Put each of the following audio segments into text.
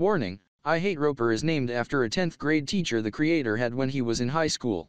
Warning, I Hate Roper is named after a 10th grade teacher the creator had when he was in high school.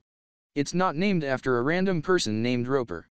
It's not named after a random person named Roper.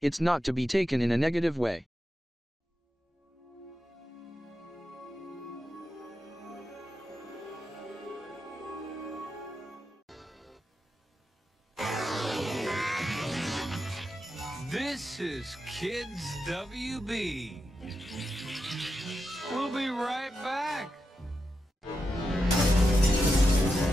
It's not to be taken in a negative way. This is Kids WB.